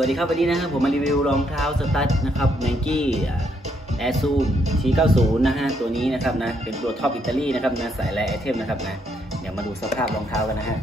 วัสดีครับวันนี้นะครับผมมารีวิวรองเท้าสตั๊ดนะครับ Nike Air Zoom T90นะฮะตัวนี้นะครับนะเป็นตัวท็อปอิตาลีนะครับนะสาย rare item นะครับนะเดี๋ยวมาดูสภาพรองเท้ากันนะฮะ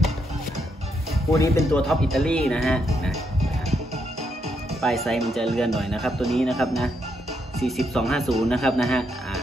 คู่นี้เป็นตัวท็อปอิตาลีนะฮะนะป้ายไซส์มันจะเลื่อนหน่อยนะครับ ตัวนี้นะครับนะ40250นะครับนะฮะอ่า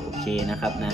โอเคนะครับนะ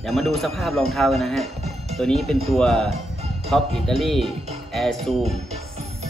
เดี๋ยวมาดูสภาพรองเท้ากันนะฮะตัวนี้เป็นตัวท็อปอิตาลี Air Zoom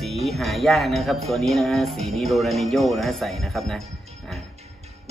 สีหายากนะครับ ตัวนี้นะฮะสีนี้โรนัลดินโย่นะฮะใส่นะครับนะ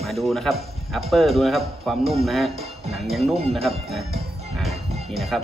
มาดูนะครับ upper ดูนะครับความนุ่มนะฮะหนังยังนุ่มนะครับนะนี่นะครับ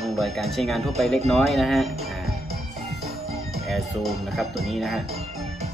ร่องรอยการใช้งานทั่วไปเล็กน้อยนะฮะ Air Zoom นะครับตัวนี้นะฮะ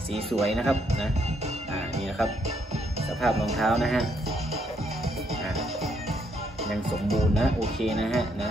สีสวยนะครับนะอ่านี่นะครับ สภาพรองเท้านะฮะอ่ายังสมบูรณ์นะโอเคนะฮะนะ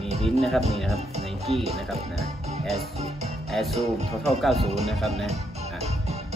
มีลิ้นนะครับนี่นะครับไนกี้นะครับนะ Air Air Zoom T90 นะครับนะ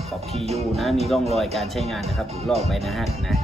ขอบ PU นะมีร่องรอยการใช้งานนะครับหลุดลอกไปนะฮะนะ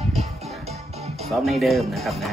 ซับในเดิมนะครับนะ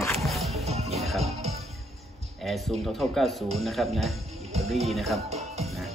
นี่นะครับ Air Zoom T90 นะครับนะอิตาลีนะครับนะ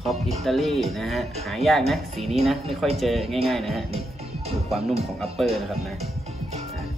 ท็อปอิตาลีนะฮะหายากนะสีนี้นะไม่ค่อยเจอง่ายๆนะฮะนี่ดูความนุ่มของอัปเปอร์นะครับนะ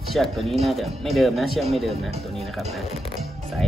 เชือกตัวนี้น่าจะไม่เดิมนะเชือกไม่เดิมนะตัวนี้นะครับนะสาย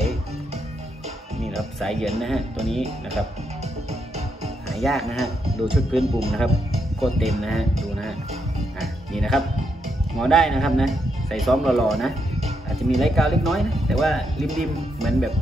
นะครับสายเหยินนะฮะตัวนี้นะครับหายากนะฮะดูชุดพื้นปุ่มนะครับโคตรเต็มนะฮะดูนะฮะอะนี่นะครับงอได้นะครับนะใส่ซ้อมหล่อๆนะ อาจจะมีไร้กาวเล็กน้อยนะแต่ว่าริมๆเหมือนแบบ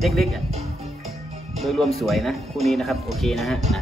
เล็กๆอะโดยรวมสวยนะคู่นี้นะครับโอเคนะฮะนะ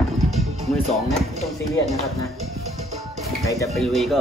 มือสองนะไม่ต้องซีเรียสนะครับนะใครจะไปลุยก็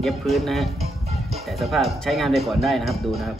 เย็บพื้นนะฮะแต่สภาพใช้งานไปก่อนได้นะครับดูนะครับ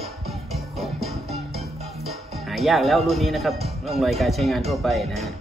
ายากแล้วรุ่นนี้นะครับร่องรอยการใช้งานทั่วไปนะฮะ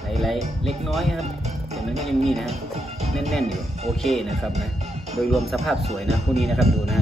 ไหลๆเล็กน้อยครับแต่มันก็ยังมีนะแน่นๆอยู่โอเคนะครับนะโดยรวมสภาพสวยนะคู่นี้นะครับดูนะ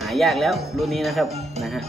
หายากแล้วรุ่นนี้นะครับนะฮะ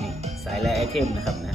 นี่สายแรไอเทมนะครับนะ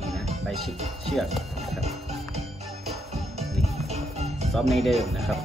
นี่นะใบเชือกเชือกนะครับนี่ซ้อมในเดิมนะครับ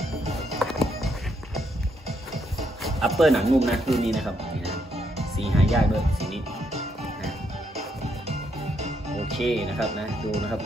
อัปเปอร์หนังนุ่มนะรุ่นนี้นะครับนี่นะ สีหายากด้วยสีนี้นะโอเคนะครับนะดูนะครับ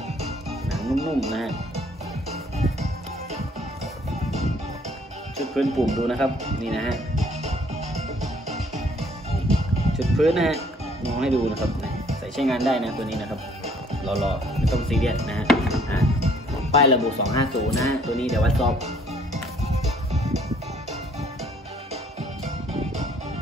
หนังนุ่มๆนะฮะชุดพื้นปุ่มดูนะครับนี่นะฮะชุดพื้นนะฮะมองให้ดูนะครับนะใส่ใช้งานได้นะตัวนี้นะครับรอๆไม่ต้องซีเรียสนะฮะอะป้ายระบุ 250 นะฮะตัวนี้เดี๋ยววัดซอบ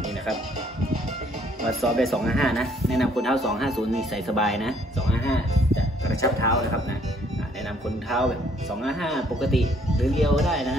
นี่นะครับ วัดซอฟได้255นะ แนะนำคนเท้า250นี่ใส่สบายนะ255จะกระชับเท้านะครับนะแนะนำคนเท้าแบบ255ปกติหรือเรียวก็ได้นะ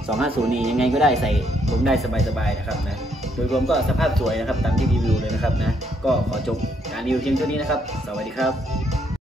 250นี่ยังไงก็ได้ใส่ลงได้สบายๆนะครับนะโดยรวมก็สภาพสวยนะครับตามที่รีวิวเลยนะครับนะก็ขอจบการรีวิวเพียงเท่านี้นะครับ สวัสดีครับ